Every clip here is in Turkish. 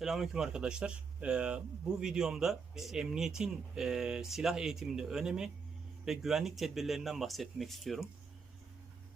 Selamünaleyküm arkadaşlar. Ee, bu videomda emniyetin e, silah eğitiminde önemi ve güvenlik tedbirlerinden bahsetmek istiyorum.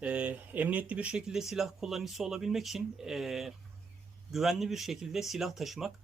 Ee, emniyetli bir şekilde silah kullanıcısı olabilmek için e, güvenli bir şekilde silah taşımak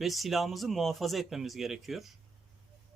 ve silahımızı muhafaza etmemiz gerekiyor.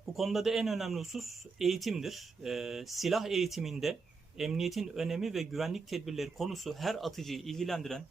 Bu konuda da en önemli husus eğitimdir. Ee, silah eğitiminde emniyetin önemi ve güvenlik tedbirleri konusu her atıcıyı ilgilendiren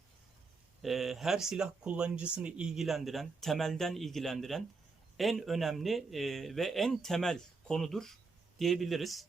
e, her silah kullanıcısını ilgilendiren, temelden ilgilendiren en önemli e, ve en temel konudur diyebiliriz.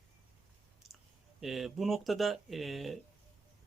E, bu noktada e,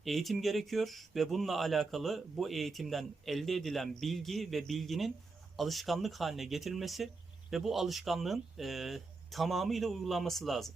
eğitim gerekiyor ve bununla alakalı bu eğitimden elde edilen bilgi ve bilginin alışkanlık haline getirilmesi ve bu alışkanlığın e, tamamıyla uygulanması lazım.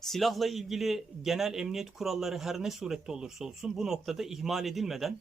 Silahla ilgili genel emniyet kuralları her ne surette olursa olsun bu noktada ihmal edilmeden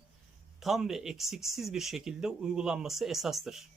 tam ve eksiksiz bir şekilde uygulanması esastır.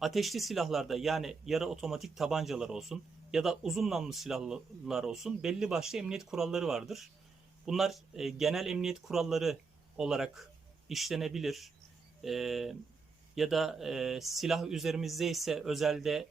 Ateşli silahlarda yani yarı otomatik tabancalar olsun ya da uzun namlu silahlar olsun belli başlı emniyet kuralları vardır. Bunlar e, genel emniyet kuralları olarak işlenebilir. E, ya da e, silah üzerimizde ise özelde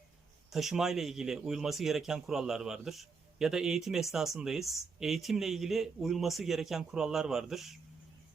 taşımayla ilgili uyulması gereken kurallar vardır. Ya da eğitim esnasındayız. Eğitimle ilgili uyulması gereken kurallar vardır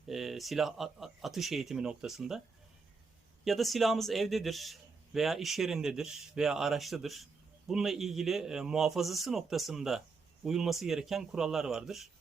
e, silah atış eğitimi noktasında. Ya da silahımız evdedir veya iş yerindedir veya araçtadır. Bununla ilgili e, muhafazası noktasında uyulması gereken kurallar vardır.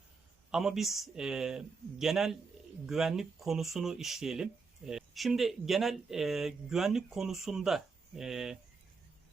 Ama biz e, genel güvenlik konusunu işleyelim. E, şimdi genel e, güvenlik konusunda e,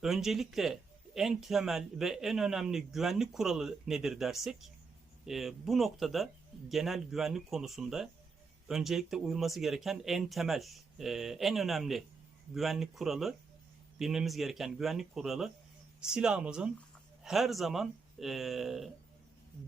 öncelikle en temel ve en önemli güvenlik kuralı nedir dersek, e, bu noktada genel güvenlik konusunda öncelikle uyulması gereken en temel, e, en önemli güvenlik kuralı, bilmemiz gereken güvenlik kuralı silahımızın her zaman e,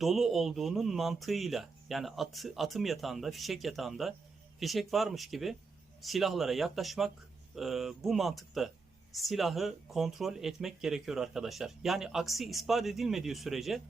dolu olduğunun mantığıyla yani at, atım yatağında, fişek yatağında fişek varmış gibi silahlara yaklaşmak e, bu mantıkta silahı kontrol etmek gerekiyor arkadaşlar. Yani aksi ispat edilmediği sürece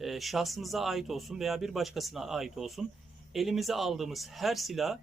e, şahsımıza ait olsun veya bir başkasına ait olsun elimize aldığımız her silah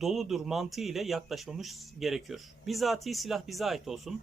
doludur mantığı ile yaklaşmamız gerekiyor. Bizatihi silah bize ait olsun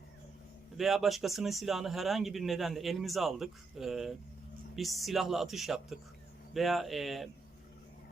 veya başkasının silahını herhangi bir nedenle elimize aldık. E, biz silahla atış yaptık veya e,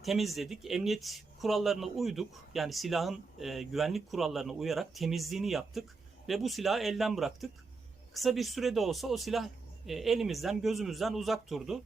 temizledik. Emniyet kurallarına uyduk. Yani silahın e, güvenlik kurallarına uyarak temizliğini yaptık ve bu silahı elden bıraktık. Kısa bir sürede olsa o silah e, elimizden, gözümüzden uzak durdu.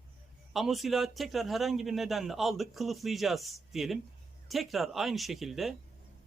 Ama o silahı tekrar herhangi bir nedenle aldık, kılıflayacağız diyelim. Tekrar aynı şekilde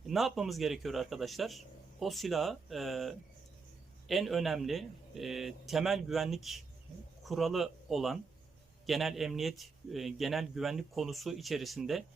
ne yapmamız gerekiyor arkadaşlar? O silahı e, en önemli e, temel güvenlik kuralı olan genel emniyet, e, genel güvenlik konusu içerisinde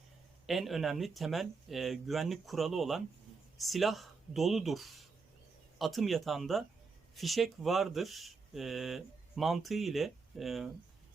en önemli temel e, güvenlik kuralı olan silah doludur. Atım yatağında fişek vardır e, mantığı ile e,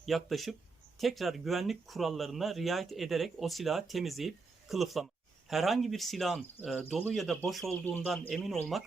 yaklaşıp tekrar güvenlik kurallarına riayet ederek o silahı temizleyip kılıflamak. Herhangi bir silahın e, dolu ya da boş olduğundan emin olmak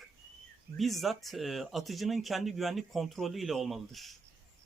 bizzat e, atıcının kendi güvenlik kontrolü ile olmalıdır.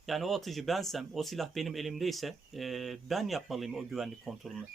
Yani o atıcı bensem, o silah benim elimdeyse e, ben yapmalıyım o güvenlik kontrolünü.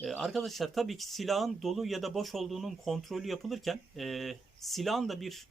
E, arkadaşlar tabii ki silahın dolu ya da boş olduğunun kontrolü yapılırken e, silahın da bir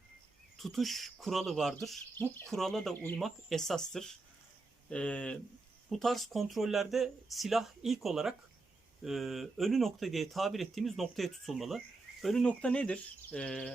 tutuş kuralı vardır. Bu kurala da uymak esastır. E, bu tarz kontrollerde silah ilk olarak e, ölü nokta diye tabir ettiğimiz noktaya tutulmalı. Ölü nokta nedir? E,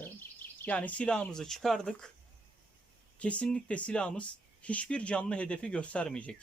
yani silahımızı çıkardık. Kesinlikle silahımız hiçbir canlı hedefi göstermeyecek.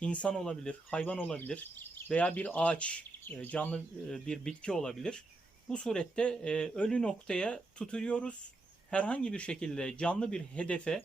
İnsan olabilir, hayvan olabilir veya bir ağaç, e, canlı e, bir bitki olabilir. Bu surette e, ölü noktaya tutuyoruz. Herhangi bir şekilde canlı bir hedefe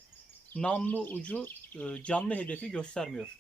namlu ucu e, canlı hedefi göstermiyor.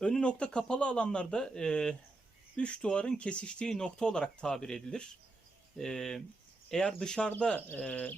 Önü nokta kapalı alanlarda e, üç duvarın kesiştiği nokta olarak tabir edilir. E, eğer dışarıda e,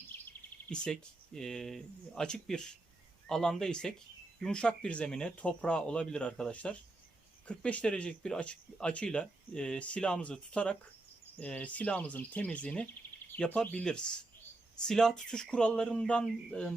isek, e, açık bir alanda isek yumuşak bir zemine, toprağa olabilir arkadaşlar. 45 derecelik bir açı, açıyla e, silahımızı tutarak e, silahımızın temizliğini yapabiliriz. Silah tutuş kurallarından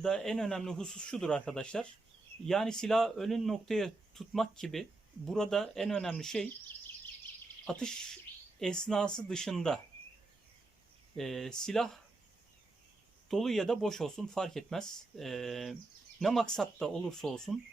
da en önemli husus şudur arkadaşlar. Yani silah ölün noktaya tutmak gibi burada en önemli şey atış esnası dışında e, silah dolu ya da boş olsun fark etmez. Ee, ne maksatta olursa olsun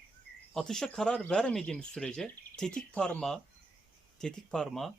atışa karar vermediğimiz sürece tetik parmağı tetik parmağı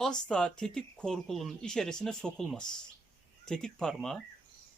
asla tetik korkulunun içerisine sokulmaz. Tetik parmağı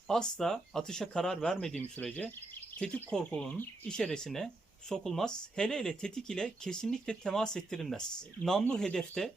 asla atışa karar vermediğim sürece tetik korkulunun içerisine sokulmaz. Hele hele tetik ile kesinlikle temas ettirilmez. Namlu hedefte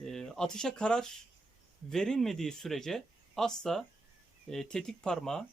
e, atışa karar verilmediği sürece asla e, tetik parmağı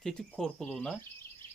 tetik korkuluğuna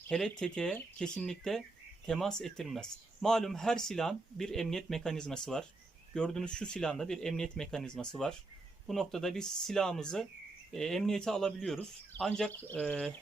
hele tetiğe kesinlikle temas ettirilmez. Malum her silahın bir emniyet mekanizması var. Gördüğünüz şu silahın da bir emniyet mekanizması var. Bu noktada biz silahımızı e, emniyete alabiliyoruz. Ancak e,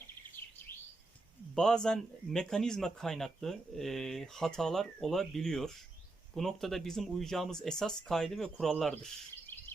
bazen mekanizma kaynaklı e, hatalar olabiliyor. Bu noktada bizim uyacağımız esas kaide ve kurallardır.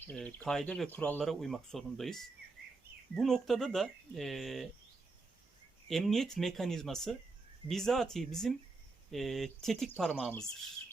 E, kaide ve kurallara uymak zorundayız. Bu noktada da e, emniyet mekanizması bizatihi bizim e, tetik parmağımızdır.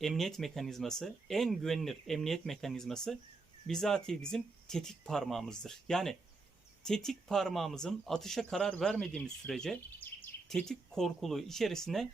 Emniyet mekanizması, en güvenilir emniyet mekanizması bizatihi bizim tetik parmağımızdır. Yani tetik parmağımızın atışa karar vermediğimiz sürece tetik korkuluğu içerisine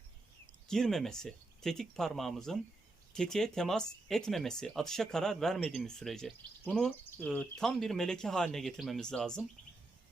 girmemesi, tetik parmağımızın tetiğe temas etmemesi, atışa karar vermediğimiz sürece. Bunu e, tam bir meleke haline getirmemiz lazım.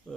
E,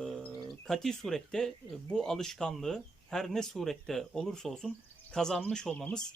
kati surette e, bu alışkanlığı her ne surette olursa olsun kazanmış olmamız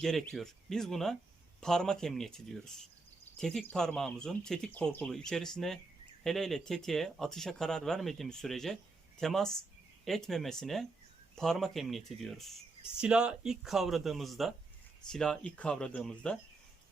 gerekiyor. Biz buna parmak emniyeti diyoruz. Tetik parmağımızın tetik korkulu içerisine hele hele tetiğe atışa karar vermediğimiz sürece temas etmemesine parmak emniyeti diyoruz. Silah ilk kavradığımızda silah ilk kavradığımızda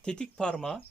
tetik parmağı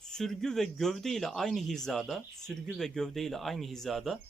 sürgü ve gövde ile aynı hizada, sürgü ve gövde ile aynı hizada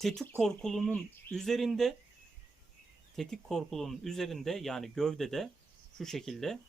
tetik korkulunun üzerinde tetik korkulunun üzerinde yani gövdede şu şekilde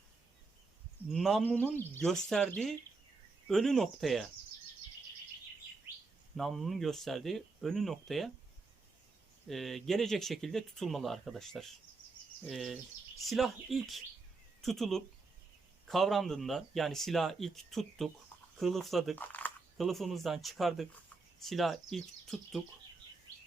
namlunun gösterdiği ölü noktaya namlunun gösterdiği ölü noktaya e, gelecek şekilde tutulmalı arkadaşlar. E, silah ilk tutulup kavrandığında yani silah ilk tuttuk, kılıfladık, kılıfımızdan çıkardık, silah ilk tuttuk,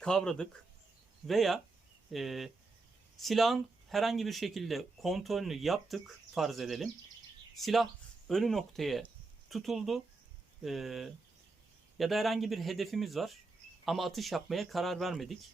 kavradık veya e, silahın herhangi bir şekilde kontrolünü yaptık farz edelim. Silah ölü noktaya tutuldu e, ya da herhangi bir hedefimiz var ama atış yapmaya karar vermedik.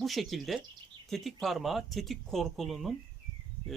Bu şekilde tetik parmağı tetik korkulunun e,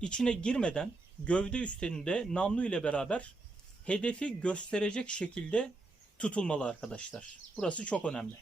içine girmeden gövde üstünde namlu ile beraber hedefi gösterecek şekilde tutulmalı arkadaşlar. Burası çok önemli.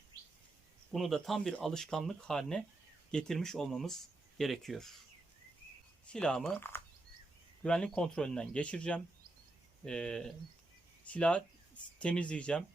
Bunu da tam bir alışkanlık haline getirmiş olmamız gerekiyor. Silahımı güvenlik kontrolünden geçireceğim. Ee, silahı temizleyeceğim.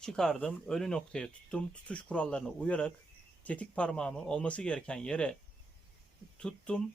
Çıkardım. Ölü noktaya tuttum. Tutuş kurallarına uyarak tetik parmağımı olması gereken yere tuttum.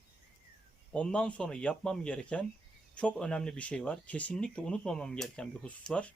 Ondan sonra yapmam gereken çok önemli bir şey var. Kesinlikle unutmamam gereken bir husus var.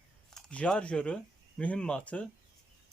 Jarjörü, mühimmatı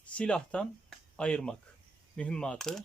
silahtan ayırmak. Mühimmatı,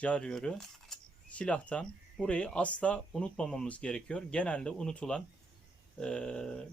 jarjörü silahtan burayı asla unutmamamız gerekiyor. Genelde unutulan e,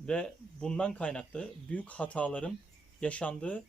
ve bundan kaynaklı büyük hataların yaşandığı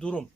durum.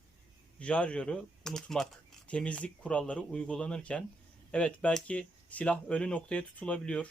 Jarjörü unutmak, temizlik kuralları uygulanırken evet belki silah ölü noktaya tutulabiliyor.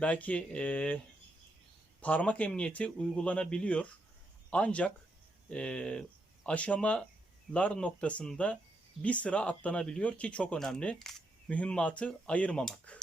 Belki e, parmak emniyeti uygulanabiliyor. Ancak e, aşamalar noktasında bir sıra atlanabiliyor ki çok önemli. Mühimmatı ayırmamak.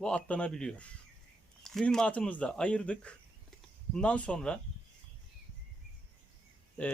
Bu atlanabiliyor. Mühimmatımızı da ayırdık. Bundan sonra e,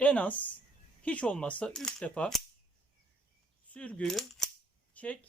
en az hiç olmazsa 3 defa sürgüyü çek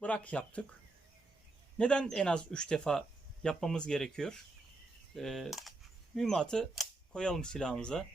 bırak yaptık. Neden en az 3 defa yapmamız gerekiyor? E, mühimmatı koyalım silahımıza.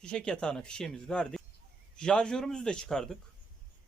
Fişek yatağına fişeğimizi verdik. Şarjörümüzü de çıkardık.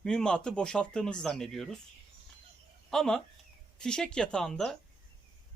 Mühimmatı boşalttığımızı zannediyoruz. Ama fişek yatağında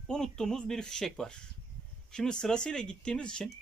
unuttuğumuz bir fişek var. Şimdi sırasıyla gittiğimiz için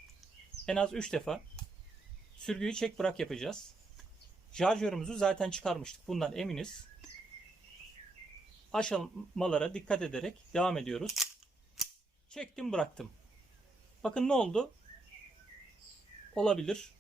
en az 3 defa sürgüyü çek bırak yapacağız. Şarjörümüzü zaten çıkarmıştık. Bundan eminiz. Aşamalara dikkat ederek devam ediyoruz. Çektim bıraktım. Bakın ne oldu? olabilir.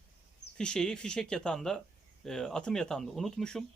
Fişeği fişek yatağında, e, atım yatağında unutmuşum.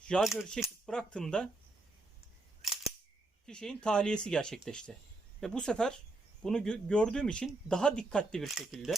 Şarjörü çekip bıraktığımda fişeğin tahliyesi gerçekleşti. Ve bu sefer bunu gö- gördüğüm için daha dikkatli bir şekilde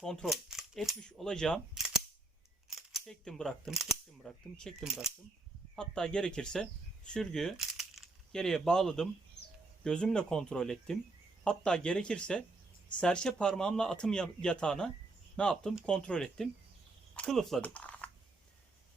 kontrol etmiş olacağım. Çektim bıraktım, çektim bıraktım, çektim bıraktım. Hatta gerekirse sürgüyü geriye bağladım. Gözümle kontrol ettim. Hatta gerekirse serçe parmağımla atım ya- yatağına ne yaptım? Kontrol ettim. Kılıfladım.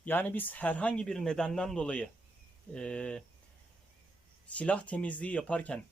Yani biz herhangi bir nedenden dolayı eee, silah temizliği yaparken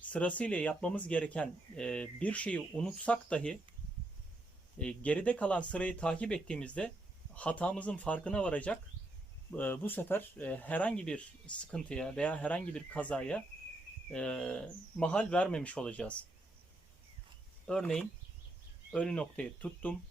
sırasıyla yapmamız gereken eee, bir şeyi unutsak dahi e, geride kalan sırayı takip ettiğimizde hatamızın farkına varacak. E, bu sefer e, herhangi bir sıkıntıya veya herhangi bir kazaya e, mahal vermemiş olacağız. Örneğin ölü noktayı tuttum.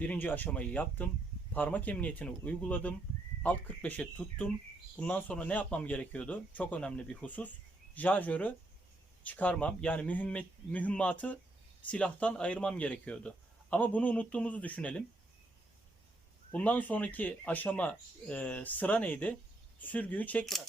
Birinci aşamayı yaptım. Parmak emniyetini uyguladım. Alt 45'i tuttum. Bundan sonra ne yapmam gerekiyordu? Çok önemli bir husus. Şarjörü çıkarmam. Yani mühimmet, mühimmatı silahtan ayırmam gerekiyordu. Ama bunu unuttuğumuzu düşünelim. Bundan sonraki aşama e, sıra neydi? Sürgüyü çek bırak.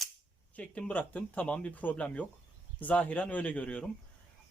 Çektim bıraktım. Tamam bir problem yok. Zahiren öyle görüyorum.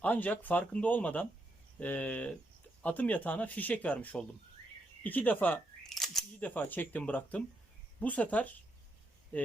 Ancak farkında olmadan e, atım yatağına fişek vermiş oldum. İki defa, ikinci defa çektim bıraktım. Bu sefer e,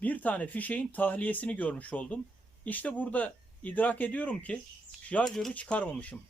bir tane fişeğin tahliyesini görmüş oldum. İşte burada idrak ediyorum ki şarjörü çıkarmamışım.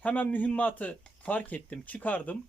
Hemen mühimmatı fark ettim, çıkardım.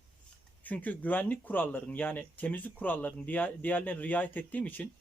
Çünkü güvenlik kurallarının yani temizlik kurallarının diğer, diğerlerine riayet ettiğim için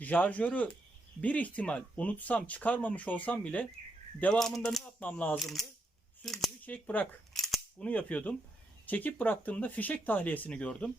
şarjörü bir ihtimal unutsam, çıkarmamış olsam bile devamında ne yapmam lazımdı? Sürgüyü çek bırak. Bunu yapıyordum. Çekip bıraktığımda fişek tahliyesini gördüm.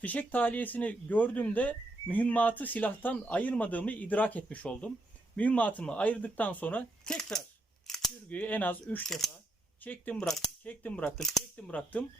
Fişek tahliyesini gördüğümde mühimmatı silahtan ayırmadığımı idrak etmiş oldum. Mühimmatımı ayırdıktan sonra tekrar sürgüyü en az 3 defa çektim bıraktım, çektim bıraktım, çektim bıraktım.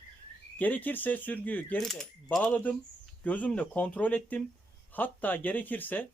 Gerekirse sürgüyü geride bağladım. Gözümle kontrol ettim. Hatta gerekirse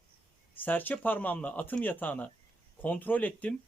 serçe parmağımla atım yatağına kontrol ettim.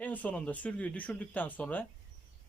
En sonunda sürgüyü düşürdükten sonra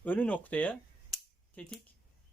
ölü noktaya tetik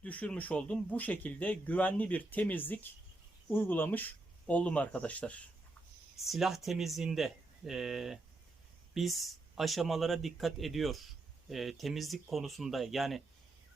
düşürmüş oldum. Bu şekilde güvenli bir temizlik uygulamış oldum arkadaşlar. Silah temizliğinde eee, biz aşamalara dikkat ediyor. Eee, temizlik konusunda yani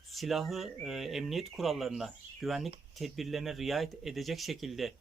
silahı eee, emniyet kurallarına, güvenlik tedbirlerine riayet edecek şekilde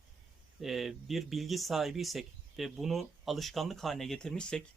eee, bir bilgi sahibiysek ve bunu alışkanlık haline getirmişsek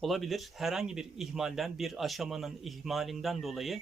olabilir. Herhangi bir ihmalden, bir aşamanın ihmalinden dolayı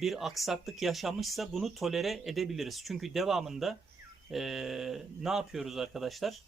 bir aksaklık yaşanmışsa bunu tolere edebiliriz. Çünkü devamında eee, ne yapıyoruz arkadaşlar?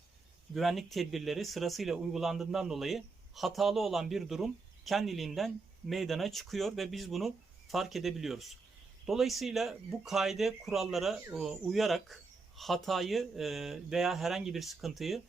Güvenlik tedbirleri sırasıyla uygulandığından dolayı hatalı olan bir durum kendiliğinden meydana çıkıyor ve biz bunu fark edebiliyoruz. Dolayısıyla bu kaide kurallara e, uyarak hatayı e, veya herhangi bir sıkıntıyı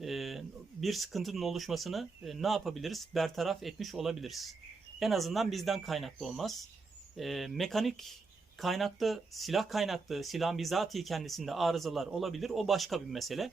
e, bir sıkıntının oluşmasını e, ne yapabiliriz? Bertaraf etmiş olabiliriz. En azından bizden kaynaklı olmaz. E, mekanik kaynaklı, silah kaynaklı, silahın bizatihi kendisinde arızalar olabilir. O başka bir mesele.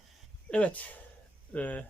Evet, e,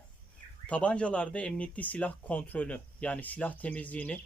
tabancalarda emniyetli silah kontrolü yani silah temizliğini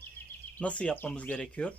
nasıl yapmamız gerekiyor?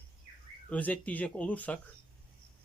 Özetleyecek olursak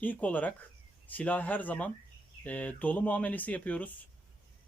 ilk olarak silah her zaman e, dolu muamelesi yapıyoruz.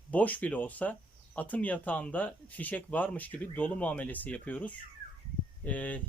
Boş bile olsa atım yatağında fişek varmış gibi dolu muamelesi yapıyoruz. E,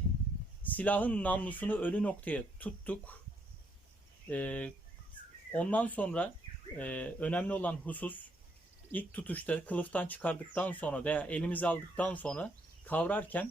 silahın namlusunu ölü noktaya tuttuk. E, ondan sonra e, önemli olan husus ilk tutuşta kılıftan çıkardıktan sonra veya elimize aldıktan sonra kavrarken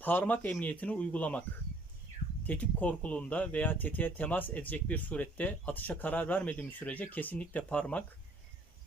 parmak emniyetini uygulamak. Tetik korkuluğunda veya tetiğe temas edecek bir surette atışa karar vermediğimiz sürece kesinlikle parmak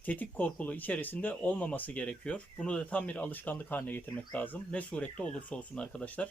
tetik korkuluğu içerisinde olmaması gerekiyor. Bunu da tam bir alışkanlık haline getirmek lazım. Ne surette olursa olsun arkadaşlar.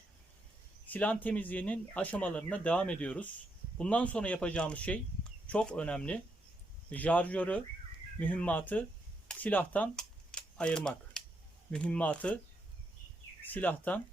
Silahın temizliğinin aşamalarına devam ediyoruz. Bundan sonra yapacağımız şey çok önemli. Şarjörü, mühimmatı silahtan ayırmak. Mühimmatı silahtan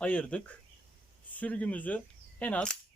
ayırdık. Sürgümüzü en az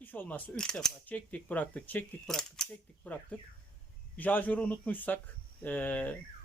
hiç olmazsa 3 defa çektik bıraktık, çektik bıraktık, çektik bıraktık. Şarjörü unutmuşsak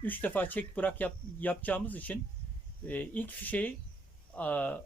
3 defa çek bırak yap, yapacağımız için e, ilk fişeği a,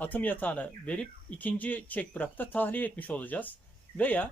atım yatağına verip ikinci çek bırakta tahliye etmiş olacağız. Veya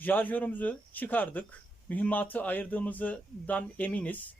şarjörümüzü çıkardık. Mühimmatı ayırdığımızdan eminiz.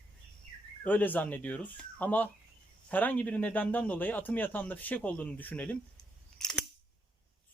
Öyle zannediyoruz. Ama herhangi bir nedenden dolayı atım yatağında fişek olduğunu düşünelim.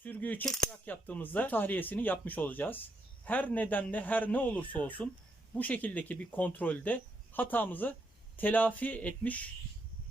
Sürgüyü çek bırak yaptığımızda tahliyesini yapmış olacağız. Her nedenle her ne olursa olsun bu şekildeki bir kontrolde hatamızı telafi etmiş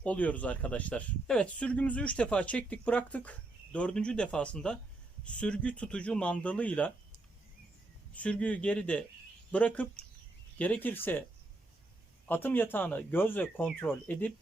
oluyoruz arkadaşlar. Evet sürgümüzü 3 defa çektik bıraktık. Dördüncü defasında sürgü tutucu mandalıyla sürgüyü geride bırakıp gerekirse atım yatağını gözle kontrol edip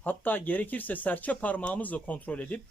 hatta gerekirse serçe parmağımızla kontrol edip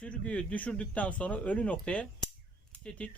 sürgüyü düşürdükten sonra ölü noktaya tetik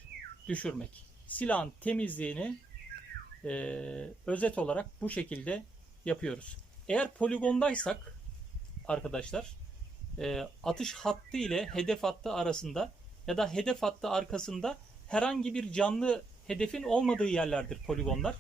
düşürmek. Silahın temizliğini e, özet olarak bu şekilde yapıyoruz. Eğer poligondaysak arkadaşlar e, atış hattı ile hedef hattı arasında ya da hedef hattı arkasında herhangi bir canlı hedefin olmadığı yerlerdir poligonlar.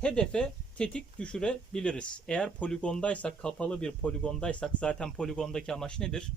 Hedefe tetik düşürebiliriz. Eğer poligondaysak, kapalı bir poligondaysak zaten poligondaki amaç nedir?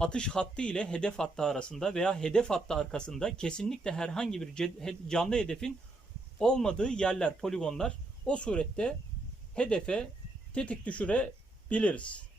Atış hattı ile hedef hattı arasında veya hedef hattı arkasında kesinlikle herhangi bir canlı hedefin olmadığı yerler, poligonlar. O surette hedefe tetik düşürebiliriz.